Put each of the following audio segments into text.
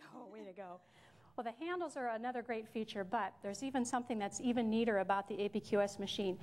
Oh, way to go. Well, the handles are another great feature, but there's even something that's even neater about the APQS machine.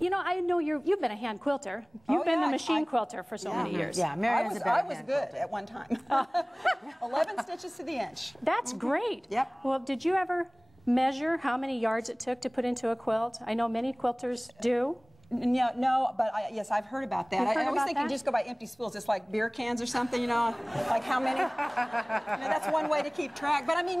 You know, I know you're, you've been a hand quilter. You've Oh, been yeah, the machine I- quilter for so Yeah. many years. Yeah, I Marianne's was, a I was hand good quilter. at one time. 11 stitches to the inch. That's mm-hmm. great. Yep. Well, did you ever measure how many yards it took to put into a quilt? I know many quilters do. No, no, but I, yes, I've heard about that. You've I, I always think that? you just go by empty spools. It's like beer cans or something, you know, like how many. you know, that's one way to keep track. But I mean,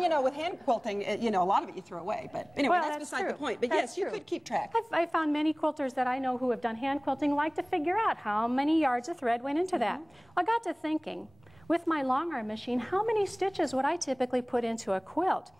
you know, with hand quilting, it, you know, a lot of it you throw away. But anyway, Well, that's, that's beside true. the point. But That's yes, you could keep track. I've, I found many quilters that I know who have done hand quilting like to figure out how many yards of thread went into that. Mm-hmm. I got to thinking, with my long arm machine, how many stitches would I typically put into a quilt?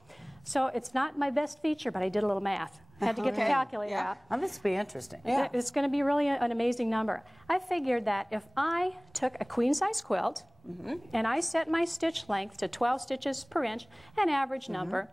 So it's not my best feature, but I did a little math. Had to get the Okay. calculator Yeah. out. Oh, this would be interesting. Yeah. It's going to be really an amazing number. I figured that if I took a queen size quilt Mm-hmm. and I set my stitch length to 12 stitches per inch, an average Mm-hmm. number,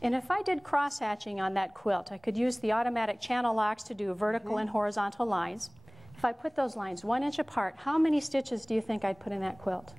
and if I did cross hatching on that quilt, I could use the automatic channel locks to do vertical Mm-hmm. and horizontal lines. If I put those lines one inch apart, how many stitches do you think I'd put in that quilt?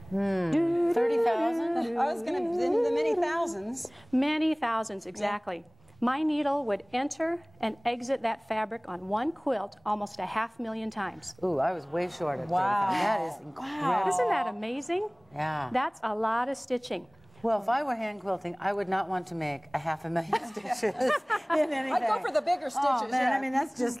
30,000? I was going to in the many thousands. Many thousands, exactly. My needle would enter and exit that fabric on one quilt almost a half million times. Ooh, I was way short at 30,000. Wow. That is incredible. Isn't that amazing? Yeah. That's a lot of stitching. Well, if I were hand quilting, I would not want to make a half a million stitches in anything. I'd go for the bigger Oh, stitches, man, yeah. I mean, that's just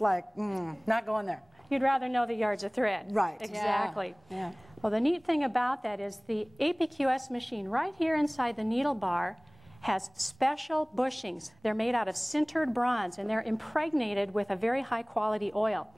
like, mm, not going there. You'd rather know the yards of thread. Right. Exactly. Yeah. Well, the neat thing about that is the APQS machine right here inside the needle bar has special bushings. They're made out of sintered bronze and they're impregnated with a very high quality oil.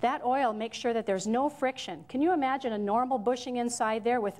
That oil makes sure that there's no friction. Can you imagine a normal bushing inside there with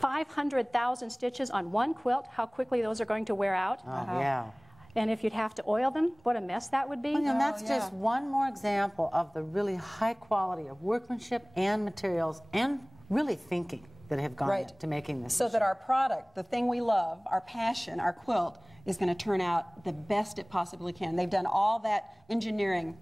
500,000 stitches on one quilt? How quickly those are going to wear out? Oh, uh-huh. yeah. And if you'd have to oil them, what a mess that would be. Well, you know, that's Oh, yeah. just one more example of the really high quality of workmanship and materials and really thinking that have gone Right. into making this. So that our product, the thing we love, our passion, our quilt, is going to turn out the best it possibly can. They've done all that engineering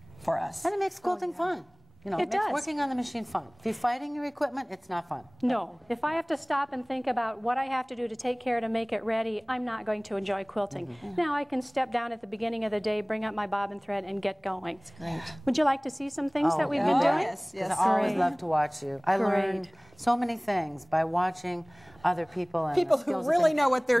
for us. and it makes quilting fun. You know, It it, does. working on the machine fun. If you're fighting your equipment, it's not fun. No. If I have to stop and think about what I have to do to take care to make it ready, I'm not going to enjoy quilting. Mm-hmm. Now I can step down at the beginning of the day, bring up my bobbin thread, and get going. great. Would you like to see some things Oh, that we've yeah. been Oh, doing? yes, yes. I always love to watch you. I learned so many things by watching other people and People who really know what they're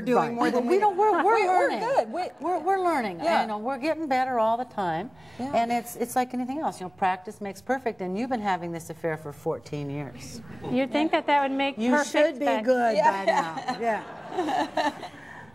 doing Right. more than we we don't. We're, we're We- we're learning. good. We- we're, we're learning. Yeah. You uh, know, we're getting better all the time, Yeah. and it's it's like anything else. You know, practice makes perfect. And you've been having this affair for 14 years. You'd think that that would make You perfect. should be but- good Yeah. by now. Yeah.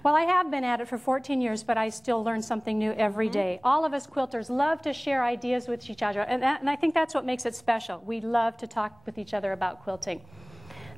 Well, I have been at it for 14 years, but I still learn something new every mm-hmm. day. All of us quilters love to share ideas with each other, and, that, and I think that's what makes it special. We love to talk with each other about quilting.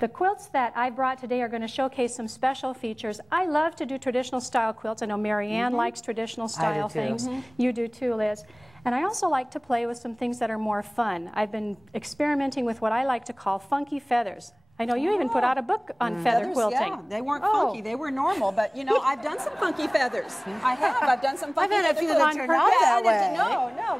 The quilts that I brought today are going to showcase some special features. I love to do traditional style quilts. I know Marianne likes traditional style things. You do too, Liz. And I also like to play with some things that are more fun. I've been experimenting with what I like to call funky feathers. I know you even put out a book on feather Feathers, quilting. Yeah, they weren't Oh. funky. They were normal. But you know, I've done some funky feathers. I have. I've done some funky I've had a few that turned out that way. No, no,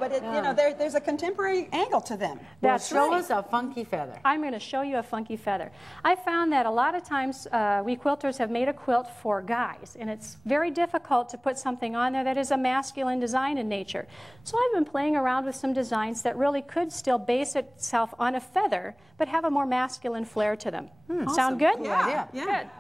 but it, you know, there, there's a contemporary angle to them. That's well, show right. us a funky feather. I'm going to show you a funky feather. I found that a lot of times uh, we quilters have made a quilt for guys, and it's very difficult to put something on there that is a masculine design in nature. So I've been playing around with some designs that really could still base itself on a feather, but have a more masculine flair to them. Hmm, Sound good? Hmm, Yeah, yeah. Good.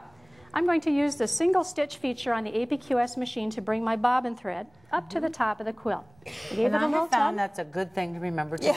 I'm going to use the single stitch feature on the APQS machine to bring my bobbin thread up to the mm-hmm. top of the quilt. I gave And it a I little have found tug. that's a good thing to remember to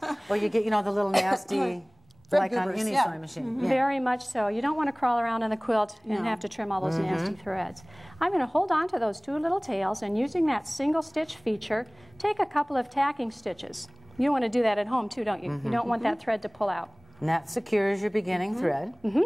do. or you get, you know, the little nasty, Fred like on Goobers, any yeah. sewing machine. Mm-hmm. Yeah. Very much so. You don't want to crawl around on the quilt and have to trim all those mm-hmm. nasty threads. I'm going to hold on to those two little tails and using that single stitch feature, take a couple of tacking stitches. You want to do that at home too, don't you? You don't want that thread to pull out. And that secures your beginning thread. hmm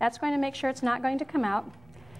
That's going to make sure it's not going to come out.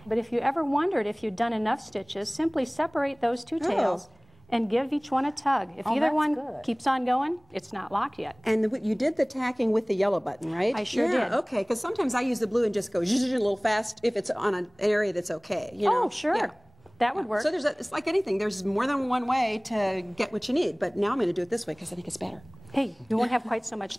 But if you ever wondered if you'd done enough stitches, simply separate those two tails and give each one a tug. If Oh, either one good. keeps on going, it's not locked yet. And the, you did the tacking with the yellow button, right? I sure yeah, did. Okay, because sometimes I use the blue and just go a little fast if it's on an area that's okay. You know? Oh, sure. Yeah. That would work. So there's a, it's like anything. There's more than one way to get what you need. But now I'm going to do it this way because I think it's better. Hey, you won't have quite so much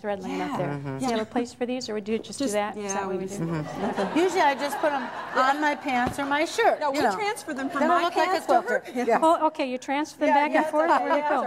thread laying up there. Yeah. Do you have a place for these, or would you just, do Just- that? Is yeah, that what we we just- do? Usually I just put them on my pants or my shirt. No, we you know. transfer them from Then I my look like a pants to her quilter. pants. Yeah. Oh, okay, you transfer them back yeah, and forth? okay, Where'd yeah, go?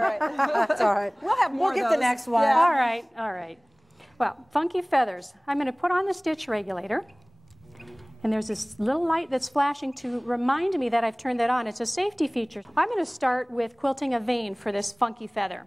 that's all, right. all right. We'll have more We'll of get the next one. Yeah. All right, all right. Well, funky feathers. I'm going to put on the stitch regulator. And there's this little light that's flashing to remind me that I've turned that on. It's a safety feature. I'm going to start with quilting a vein for this funky feather.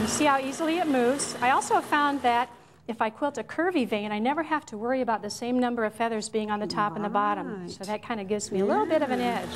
You see how easily it moves. I also found that if I quilt a curvy vein, I never have to worry about the same number of feathers being on the top and the bottom. So that kind of gives me a little bit of an edge.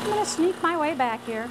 I'm going to sneak my way back here.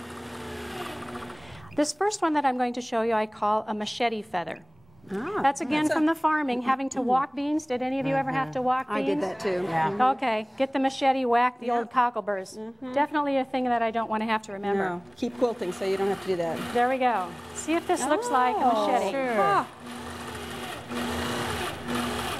This first one that I'm going to show you I call a machete feather. Ah, That's again from the farming, having to walk beans. Did any of you ever have to walk beans? I did that too. Yeah. Okay, get the machete, whack the old cockleburs. Definitely a thing that I don't want to have to remember. No, keep quilting so you don't have to do that. There we go. See if this looks like a machete. sure. Ah,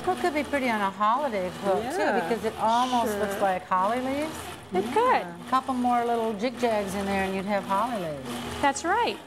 Well, it could be pretty on a holiday quilt Yeah, too, because it almost sure. looks like holly leaves. it could. A couple more little jig jags in there, and you'd have holly leaves. That's right.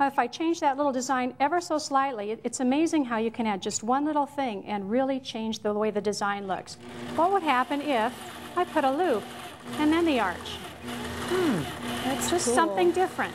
Uh, If I change that little design ever so slightly, it's amazing how you can add just one little thing and really change the way the design looks. What would happen if I put a loop and then the arch? Hmm, It's just cool. something different.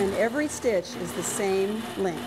And every stitch is the same length.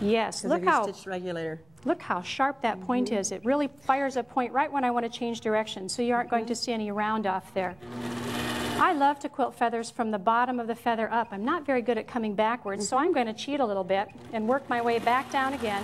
Yes, look how stitch regulator. look how sharp that point is. It really fires a point right when I want to change direction, so you aren't going to see any round off there. I love to quilt feathers from the bottom of the feather up. I'm not very good at coming backwards, so I'm mm-hmm. going to cheat a little bit and work my way back down again.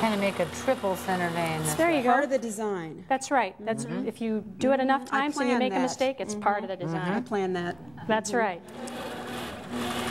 Kind of make a triple center vein. this There way. you Part go. of the design. That's right. That's mm-hmm. if you do it enough mm-hmm. times and you planned make a mistake, it's part of the design. I plan that. That's right.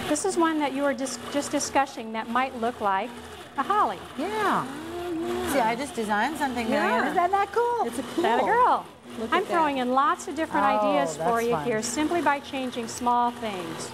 This is one that you were just just discussing that might look like a holly. Yeah. Oh, See, I just designed something there. Yeah. Isn't that cool? It's a cool. That a girl. Look I'm throwing that. in lots of different Oh, ideas for you fun. here simply by changing small things.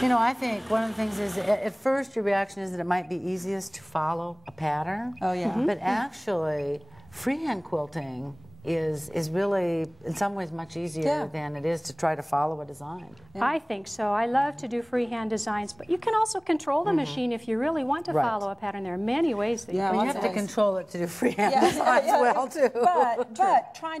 You know, I think one of the things is, at at first, your reaction is that it might be easiest to follow a pattern. Oh, yeah. But mm-hmm. actually, freehand quilting is is really, in some ways, much easier Yeah. than it is to try to follow a design. I think so. I love to do freehand designs, but you can also control the mm-hmm. machine if you really want to Right. follow a pattern. There are many ways that Yeah, you But can you have to control it to do freehand Yeah, designs yeah, well, too. But, but trying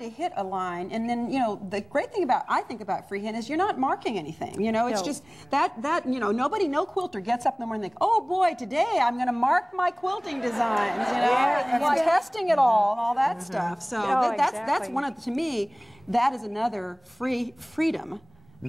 to hit a line, and then you know the great thing about I think about freehand is you're not marking anything. You know, it's No. just that that you know nobody, no quilter gets up in the morning and think, oh boy, today I'm going to mark my quilting designs. You know, Yeah, and testing it all and all that mm-hmm. stuff. So Oh, that, that's that's exactly. one of to me that is another free freedom.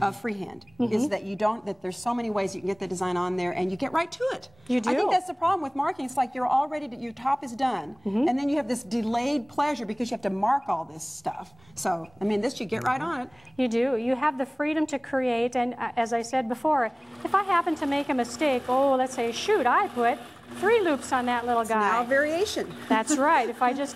Of freehand is that you don't that there's so many ways you can get the design on there and you get right to it. You do. I think that's the problem with marking. It's like you're already your top is done, Mm-hmm. and then you have this delayed pleasure because you have to mark all this stuff. So, I mean, this you get right on it. You do. You have the freedom to create, and uh, as I said before, if I happen to make a mistake, oh, let's say, shoot, I put three loops on that little Now guy. variation. That's right. If I just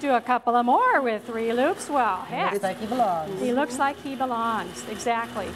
do a couple of more with three loops, well, heck, It's like he belongs. he looks like he belongs. Exactly.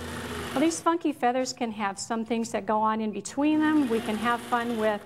Well, these funky feathers can have some things that go on in between them. We can have fun with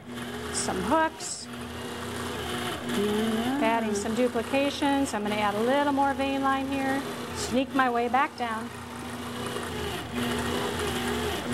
some hooks, adding some duplications. I'm going to add a little more vein line here, sneak my way back down.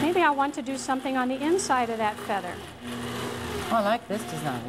Maybe I want to do something on the inside of that feather. Oh, I like this design.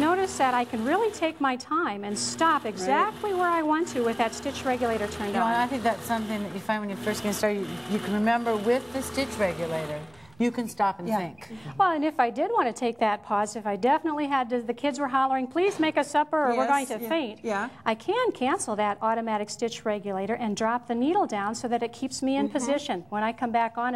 Notice that I can really take my time and stop exactly where I want to with that stitch regulator turned You know, and I think that's something that you find when you're first get started. You, you can remember with the stitch regulator, you can stop and Yeah. think. Well, and if I did want to take that pause, if I definitely had to, the kids were hollering, please make a supper or we're going to yeah, faint. yeah. I can cancel that automatic stitch regulator and drop the needle down so that it keeps me in Mm-hmm. position. When I come back on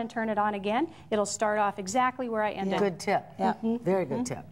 and turn it on again, it'll start off exactly where I ended. Good tip. Yeah. Very good tip.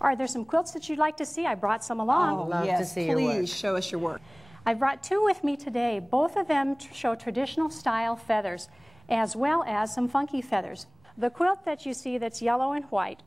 Are there some quilts that you'd like to see? I brought some along. love to yes, see your please work. show us your work. I brought two with me today. Both of them show traditional style feathers as well as some funky feathers. The quilt that you see that's yellow and white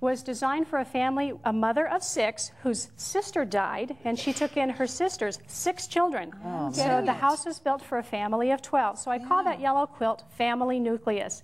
was designed for a family, a mother of six, whose sister died, and she took in her sister's six children. Oh, so Getting the house was built for a family of 12. So I call that yellow quilt family nucleus.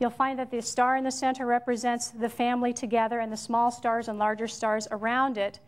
You'll find that the star in the center represents the family together and the small stars and larger stars around it.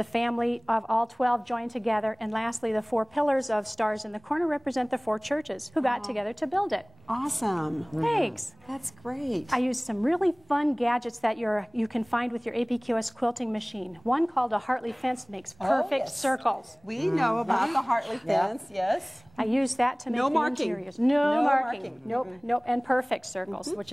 The family of all 12 joined together. And lastly, the four pillars of stars in the corner represent the four churches who got together to build it. Awesome. Thanks. That's great. I used some really fun gadgets that you're, you can find with your APQS quilting machine. One called a Hartley fence makes oh, perfect yes. circles. We know mm-hmm. about the Hartley Yeah. fence, yes. I use that to make No the marking. interiors. No, No marking. marking. Nope, nope, mm-hmm. and perfect circles, mm-hmm. which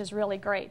is really great.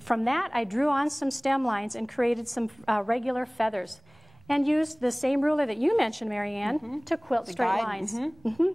From that, I drew on some stem lines and created some uh, regular feathers, and use the same ruler that you mentioned, Marianne, mm-hmm. to quilt straight guide, lines. Mhm.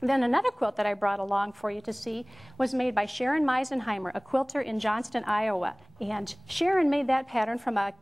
Then another quilt that I brought along for you to see was made by Sharon Meisenheimer, a quilter in Johnston, Iowa. And Sharon made that pattern from a,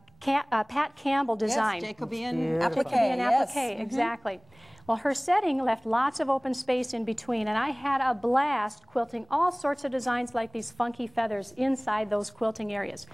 a Pat Campbell design. Yes, Jacobean Beautiful. applique. Jacobean yes. applique, mm-hmm. exactly. Well, her setting left lots of open space in between, and I had a blast quilting all sorts of designs like these funky feathers inside those quilting areas.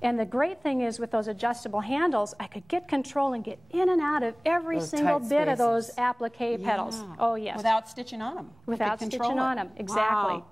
And the great thing is with those adjustable handles, I could get control and get in and out of every Those single tight bit of those spaces. applique petals. Oh, yes. Without stitching on them. Without stitching on them, exactly. Wow.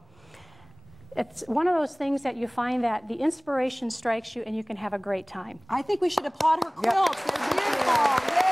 It's one of those things that you find that the inspiration strikes you and you can have a great time. I think we should applaud her quilts. They're beautiful. Yay!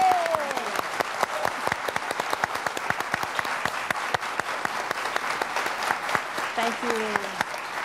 Thank you.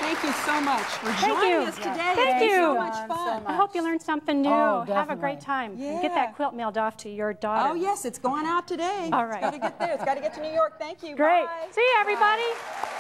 Thank you so much for Thank joining you. us today. Thank It's you. so much So fun. I hope you learned something new. Oh, Have a great definitely. time. And Yeah. Get that quilt mailed off to your oh, daughter. Oh, yes, it's going out today. All It's right. got to get there. It's got to get to New York. Thank you. Great. Bye. See you, everybody.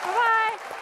Bye bye.